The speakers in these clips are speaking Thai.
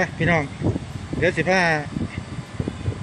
ไปพี่น้อง เดี๋ยวสิพา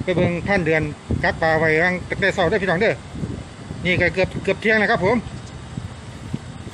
ไปเบิ่งพันเดือนกักปลาไว้รังตั้งแต่เช้าได้อพี่น้องเด้อนี่ก็เกือบเกือบเที่ยงแล้วครับผม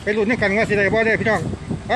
ไปลุ้นกันว่าสิได้บ่ได้อพี่น้องไป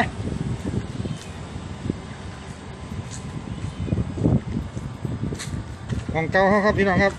ของเก่าเขาครับพี่น้องครับ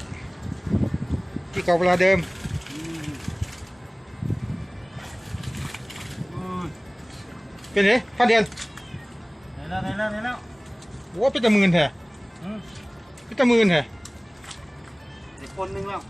ที่เก่าเวลาเดิมเป็นไงพันเดือนไหนแล้วไหนแล้วไหนแล้ว โอ้เป็นตะมืนแท้อืมเป็นตะมืนแท้เด็กคนหนึงแล้ว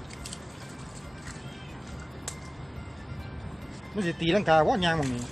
มันสิตีลังกาว่ายางหมองนี้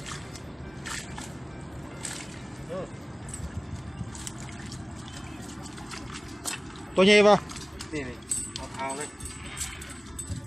เออตัวใหญ่ปะนี่นี่เอาเท้าเลย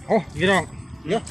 โอ้พี่น้องเดี๋ยว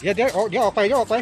เดี๋ยวเดี๋ยวเอาเดี๋ยวออกไปเดี๋ยวออกไป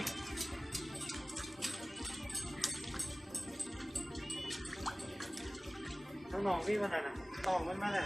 ข้างนอกนี่มันอะไรนะตองมันมาเลย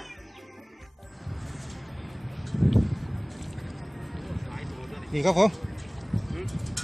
หลายตัวด้วยนี่นี่ครับผม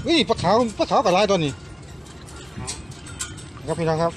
อุ้ยปลาขาวปลาขาวกับลายตัวนี้เอาครับพี่น้องครับ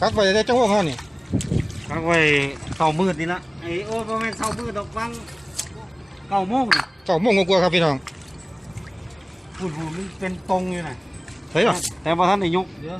กักไปได้จังหวะเขานี่พักไว้เสามืดนี่ละไอ้โอ้ประมาณเสามืดดอกฟังเก้าโมงนี่เก้าโมงกว่าๆครับพี่น้องพูดพูดมันเป็นตรงอยู่น่ะเฮ้ยเหรอแต่พอท่านได้ยกเดี๋ยว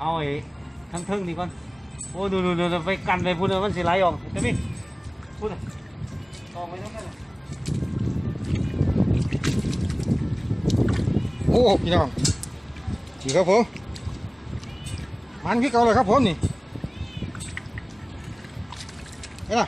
เอาไอ้ทั้งเทิงนี่ก่อน โอ้ดูดูดูไปกันไปพูดเลยมันสิไหลออกจะมีพูดเลยตองไปทั้งนั้นเลยโอ้พี่น้องนี่ครับผมมันพี่เก่าเลยครับผมนี่เห็นไหม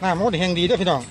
หน้ามดแห่งดีด้วยพี่น้อง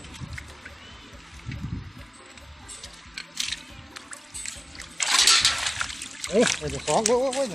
โอ้ยเดี๋ยวสองโอ้ยโอ้ยโอ้ย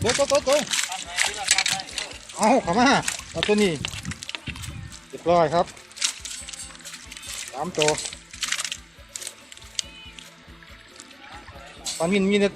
เดี๋ยวตัวตัวตัวเอาเข้ามาเอาตัวนี้เรียบร้อยครับสามตัวปลามินมีเนี่ย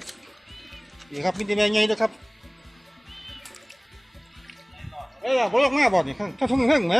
นี่ครับมีแต่แม่ใหญ่ด้วยครับเอ้ยบอลงหน้าบอดนี่ถ้าทุ่งเท่งไหม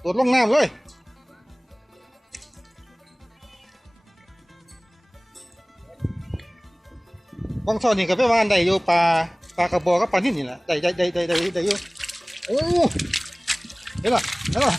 โดดลงน้ำเลย บางส่วนนี่ก็ไปว่านได้อยู่ปลาปลากระบอกกับปลานิ่นนี่แหละได้ได้ได้ได้ได้ได้อยู่โอ้เห็นป่ะเห็นป่ะ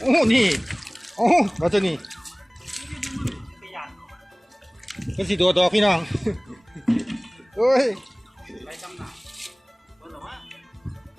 โอ้นี่โอ้ปลาตัวนี้เป็นสีตัวดอกพี่น้องเฮ้ย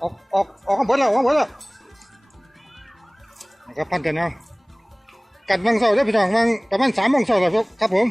ออกออกออกข้างบนแล้วอข้างบนแล้วนะครับพันกันเอา กัดวังเสาร์ได้อพี่น้องวังประมาณสามโมงเสาร์แล้วครับผม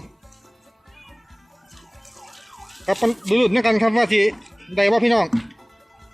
ครับมันดูดุนกันครับว่าที่ได้ว่าพี่น้อง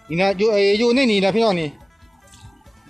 นี่นะอยู่ไออยู่ในนี่นะพี่น้องนี่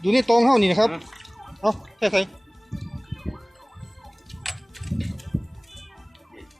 อยู่ในตรงเฮานี่นะครับเอาใส่ใส่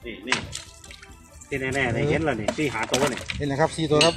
นี่นี่ที่แน่ๆได้เห็นแล้วนี่ที่หาตัวนี่เห็นนะครับสี่ตัวครับ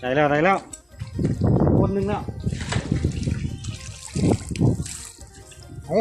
ได้แล้วได้แล้วคนหนึงแล้วโอ้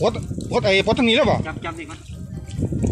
ปดปดไอ้ปดทางนี้แล้วบ่จับจับนี่ก่อน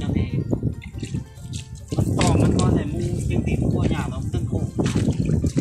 จับนี่มันตองมันก่อนแต่มูยังติดหัวหยาบแล้วมันตึงโค้ง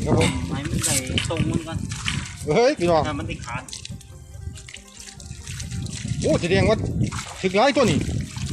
ครับผมให้มันได้ตรงมันก่อนเฮ้ยพี่น้องถ้ามันติดขาดโอ้แสดงว่าถึกหลายตัวนี่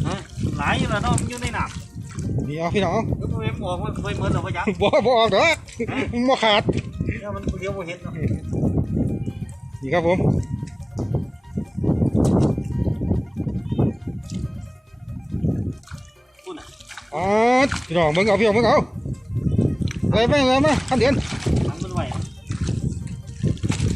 ฮะหลายอยู่แล้วเนาะมันอยู่ในหนักนี่เอาพี่น้องแล้วตัวเอ็มออกมันเคยเหมือนเราปะยักษ์บ่บ่ออกเด้อบ่ขาดเดี๋ยวมันเดี๋ยวบ่เห็นเนาะนี่ครับผม น่ะอ๋อพี่น้องมึงเอาพี่น้องมึงเอาอะไรไปอะไรมาขันเดียน ทำมันไหว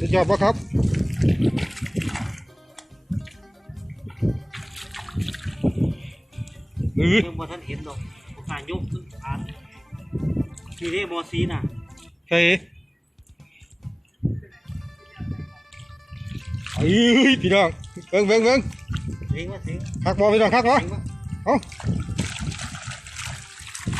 สุดย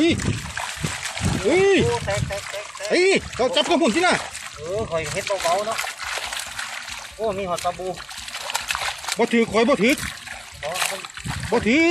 อดปะครับอือเดี๋ยวบ่ทันเห็นดอกการยกขึ้นอ่านนี่เด้บอซีน่ะใช่เอ้ยพี่น้องเบิ่งเบิ่งเบิ่งเองว่าสิคักบ่พี่น้องคักบ่เองว่าเอาเฮ้ยเฮ้ยโอ้แตกแตกแตกแตกเฮ้ยเราจับตัวผมสินะเออคอยเฮ็ดเบาๆเนาะโอ้มีหอดปลาบูบ่ถือคอยบ่ถืออ๋อมันบ่ถือ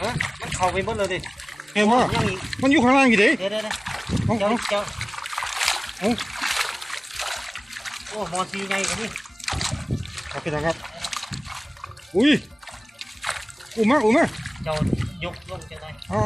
ฮะมันเข้าไปหมดเลยดิเห็นบ่ยังอีกมันอยู่ข้างล่างอยู่เด้เดี๋ยวเดี๋ยวเดี๋ยวเอาเจ้าเอาเจ้าโอ้มอซีไงกันนี่ครับพี่น้องครับอุ้ยอุ้มมาอุ้มมาเจ้ายกลงจะได้อ๋อ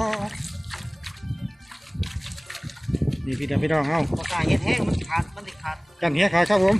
นี่พี่น้องพี่น้องเอ้าปากกาเฮ็ดแห้งมันขาด มันติขาดกันเหี้ยขาครับผม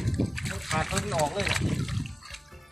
มันขาดมันออกเลยนะ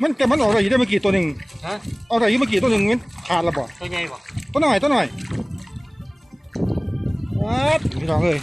มันแต่มันออกอะไรอยู่ได้เมื่อกี้ตัวหนึ่งฮะเอาอะไรอยู่เมื่อกี้ตัวหนึ่งมันขาดแล้วบ่ตัวใหญ่บ่ตัวหน่อยตัวหน่อยวัดพี่น้องเอ้ย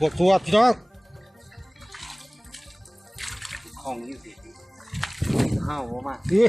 บวกตัวพี่น้องของนี่สิเข้าบ่มาเออ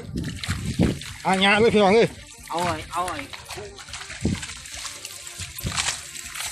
อ่างยาเลยพี่น้องเอ้ยเอาไอ้เอาไอ้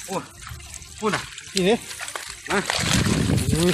โอ้ยพูดอะนี่เนี่ยฮะอุ้ย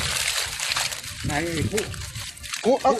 ไหนไอ้ผู้กูเอา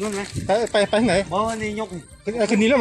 ยุ่งไหมไปไปไปทางไหนบ่วันนี้ยกนี่ขึ้นเอ่อขึ้นนี้แล้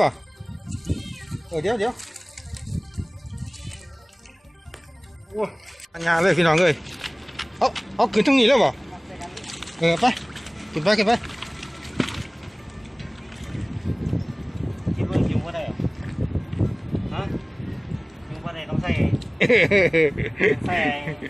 วป่ะเออเดี๋ยวเดี๋ยวโอ้ยอันยาเลยพี่น้องเอ้ยเอาเอาขึ้นทางนี้แล้วป่ะเออไปขึ้นไปขึ้นไปคิดว่าคิวบ่ได้เหรอฮะคิวบ่ได้ต้องใส่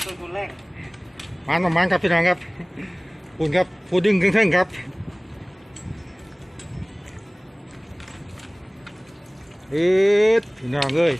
ใส่ต้นทุนแรกมันประมาณครับพี่น้องครับพูดครับพูดดึงเครื่องๆครับเอ็ดพี่น้องเอ้ย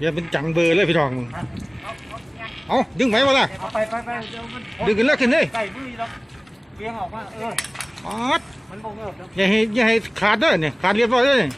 อย่าเป็นจังเบอร์เลยพี่น้องมึงเอาเอาเอาเอาดึงไหมวะล่ะเอาไปไปไปเดี๋ยวมันดึงขึ้นแล้วขึ้นเลยใส่มือแล้วเลี้ยงออกมาเออออดมันบ่เงือบแล้วอย่าให้อย่าให้ขาดเด้อเนี่ยขาดเรียบร้อยเด้อเนี่ย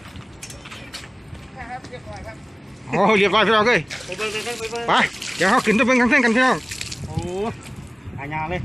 ครับเรียบร้อยครับ โอ้เรียบร้อยพี่น้องเอ้ยไปเบิ่งไปเบิ่งไปเบิ่งไปเดี๋ยวเขาขึ้นตัวเบิ่งทั้งเส้นกันพี่น้องโอ้อาญาเลย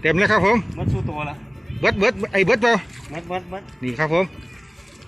เต็มเลยครับผมมันสู้ตัวละเบิดเบิดไอ้เบิดเปล่ามัดมัดมัดนี่ครับผม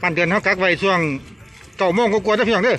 ปั้นเดือนเขากักไว้ช่วงเก้าโมงกว่าๆเด้อพี่น้องเด้อ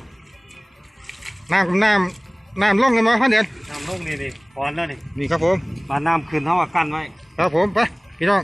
น้ำน้ำน้ำล่องกันมาพันเดือนน้ำลงนี่นี่พอนแล้วนี่นี่ครับผมปานน้ำขึ้นเท่ากับกั้นไว้ครับผมไปพี่น้อง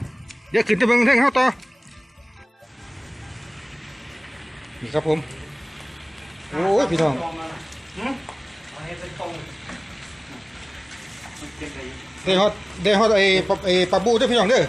เดี๋ยวขึ้นตัวเบิ่งทั้งเขาต่อนี่ครับผม โอ้ยพี่น้องเอาให้เป็นตรงมันเก็บได้ได้ฮอดได้ฮอดไอ้ปลาไอ้ปลาบูด้อพี่น้องเด้อ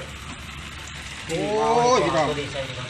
โอ้ยพี่น้องตัวดีใส่ดีกว่า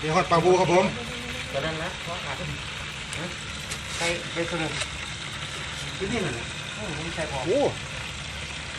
ได้ฮอดปลาบูครับผมตัวนั้นนะเพราะขาดใส่ไปตัวนึงที่นี่น่ะโอ้ผมใส่พอโอ้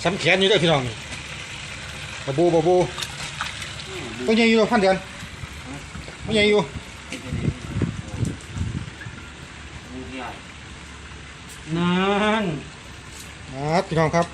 สำแขนอยู่ด้อพี่น้องปลาบูปลาบูตัวใหญ่อยู่พันเดือนตัวใหญ่อยู่ นั่นอ่าพี่น้องครับ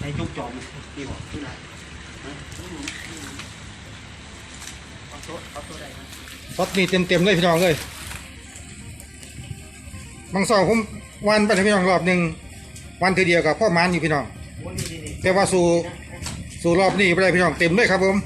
ในยุคจอมที่บอกที่ไหนเอาตัวเอาตัวใดนะรถนี่เต็มเต็มๆเลยพี่น้องเลยบางเสาร์ผมวันไปให้พี่น้องรอบหนึ่งวันทีเดียวกับพ่อมันอยู่พี่น้องโอ้นี่นี่นี่แต่ว่าสู่สู่รอบนี้ไม่ได้พี่น้องเต็มเลยครับผม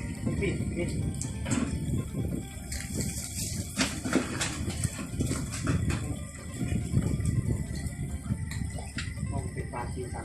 สั่ง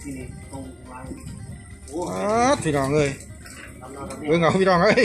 ที่นี่ตรงวางโอ้อ่าพี่น้องเลยทำนอนทำนี่เบิ่งเอาพี่น้องเอ้ย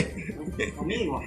เอามีดวะ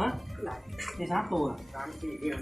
ฮะในสามตัวสามสี่เดือน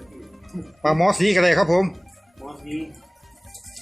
ปลาหมอสีกันเลยครับผมบอสมี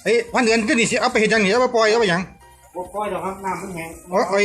เอ้ยวันเดือนก็นี่สิเอาไปเห็นยังนี่เอาไปปล่อยเอาไปหยังบก้อยดอกครับน้ำมันแห้งเอาไอ้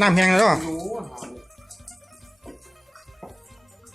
น้ำแห้งแล้วเนาะหนู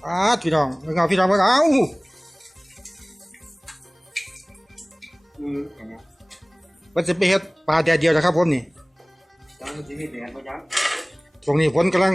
อ่าพี่น้องเบิ่งเอาพี่น้องเบิ่งเอาอือ มันจะไปเฮ็ดปลาแดดเดียวนะครับผมนี่จังจะให้แดดก็ยังช่วงนี้ฝนกำลัง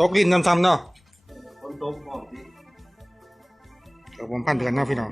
ตกลิ้นน้ำซ้ำเนาะคนตกบอกดิครับผมพันเดือนเนาะพี่น้อง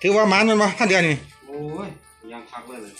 ถือว่าหมันมันมาพันเดือนนี่โอ้ยยังชักเลยเลย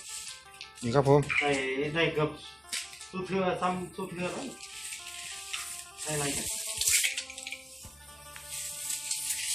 นี่ครับผมได้ได้เกือบสุดเทือซ้ำสุดเทือแล้วได้อะไรกัน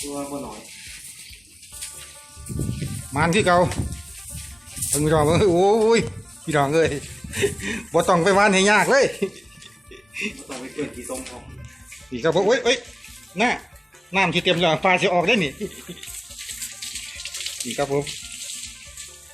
ตัวบ่หน่อยห มันที่เก่าเพิ่งพี่น้องเบิ่งโอ้ยพี่น้องเอ้ยบ่ต้องไปหวานให้ยากเลยบ่ต้องไปเกิดกี่ตรงพอนี่ครับผมเอ้ยเอ้ยน้าน้ำที่เต็มแล้วปลาจะออกได้นี่นี่ครับผม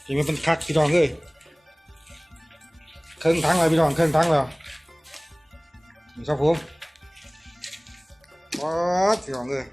นี่มันเป็นคักพี่น้องเอ้ยเครื่องทั้งเลยพี่น้องเครื่องทั้งแล้วนี่ครับผมว้าวพี่น้องเอ้ย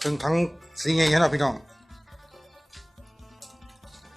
เครื่องทั้งสีไงเห็นหรอพี่น้อง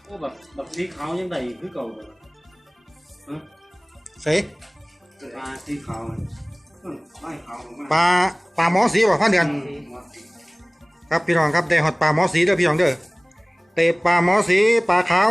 โอ้แบบแบบสีขาวยังได้คือเก่าเลยฮะเสยปลาสีขาวอะอืมไม่ขาวมากปลาปลาหมอสีบ่พันเดือนอืมไปครับพี่น้องครับได้หอดปลาหมอสีเด้อพี่น้องเด้อเตะปลาหมอสีปลาขาว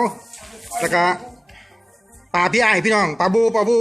แล้วก็ปลาพี่ไอายพี่น้องปลาบูปลาบู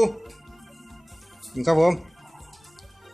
นี่ครับผม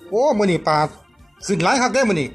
โอ้มือนี่ปลาขึ้นหลายครับได้อมือนี่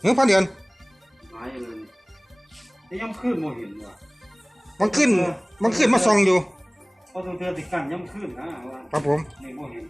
เฮ้ยพันเดือนหายเลยแต่ย่ำขึ้นโมเห็นว่ะมันขึ้น มันขึ้นมาซองอยู่เพราะตัวเธอติดกันย่ำขึ้นนะว่าครับผม นี่โมเห็น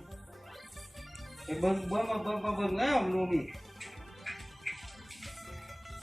ไปเบิ่งเบิ่งมาเบิ่งมาเบิ่งแล้วมันรู้มี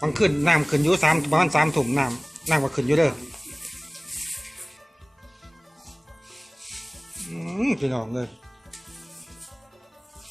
มันขึ้นน้ำขึ้นอยู่สามประมาณสามถุงน้ำน้ำก็ขึ้นอยู่เด้ออืมพี่น้องเลย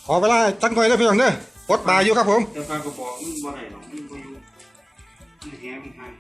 ขอเวลาจังหน่อยเด้อพี่น้องเด้อ ปลดปลาอยู่ครับผมเดี๋ยวการก็บอกมันบ่ได้หรอกมันบ่อยู่มันแหงมันหาย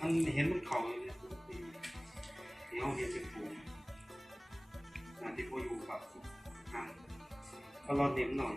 มันเห็นมันเข่าอยู่เนี่ยเดี๋ยวเห็นเป็นฝูงนาที่บ่อยู่กับห่างก็รอเต็มหน่อย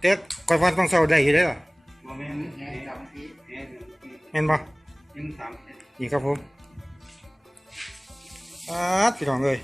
แต่ก่อนวันต้องเศร้าได้อยู่ได้อล่ะบ่แม่นแหงสามทีแหหนึ่งทีเห็นปะยังสามทีนี่ครับผมอาพี่น้องเลย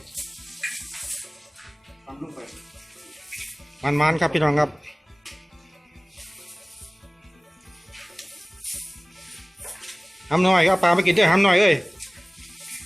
ทำลูกไป มันมันๆครับพี่น้องครับห้ำหน่อยก็เอาปลามากินด้วยห้ำหน่อยเอ้ย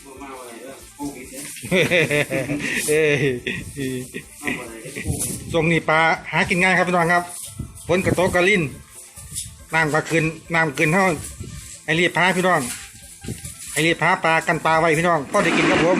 บ่มาอะไรเด้อโควิดเด้อเอ้ยมาอะไรเด้อโควิดช่วงนี้ปลาหากินง่ายครับพี่น้องครับฝนกระโตกกระลินน้ำก็ขึ้นน้ำขึ้นเท่าไอรีบพาพี่น้องไอรีบพาปลากันปลาไว้พี่น้องพอได้กินครับผม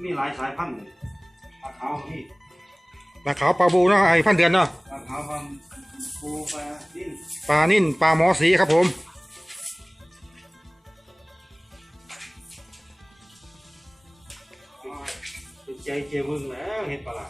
มันมีหลายสายพันธุ์ปลาขาวนี่ปลาขาวปลาบูเนาะไอ้พันเดือนเนาะปลาขาวปลาปูปลาดิ้นปลานิ่นปลาหมอสีครับผมติดใจเจียวมึงแล้วเห็ดปลาร้า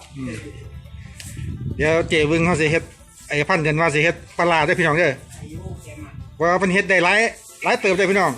เดี๋ยวเจวึงเขาสิเฮ็ดไอ้พันเดือนว่าสิเฮ็ดปลาร้าได้อพี่น้องเด้ออายุแกมาว่าเป็นเฮ็ดได้หลายหลายเติบได้อพี่น้อง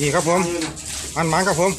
นี่ครับผมมันมันครับผม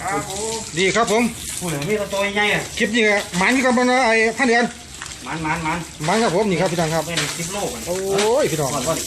ครับผมดีครับผมผู้เหลือมีตัวใหญ่อะคลิปนี้ก็มันกับมันเนาะไอ้พันเดือนมันมันมันมันครับผมนี่ครับพี่น้องครับเป็นสิบโลกันโอ้ยพี่น้องทอดก่อน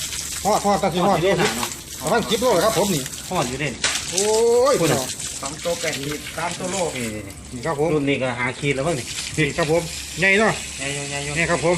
ทอดทอดตัดสิทอดอเยยู่อะเด่นเนาะประมาณสิบโลเลยครับผมนี่ทอดอยู่เด่นโอ้ยพี่น้องสองตัวแปดขีดสามตัวโลนี่นี่ครับผมรุ่นนี้ก็หาขีดแล้วมั้งนี่นี่ครับผมใหญ่เนาะใหญ่ใหญ่ใหญ่นี่ครับผม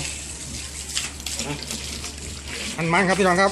มันมันครับพี่น้องครับ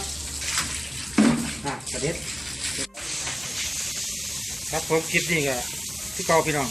อะกระเด็ดครับผมคลิปนี้ก็ที่เก่าพี่น้อง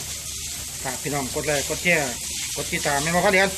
ฝากพี่น้องกดไลค์กดแชร์กดติดตามไม่มาพันเดือน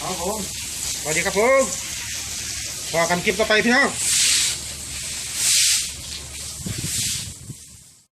ครับผมสวัสดีครับผมพอกันคลิปต่อไปพี่น้องค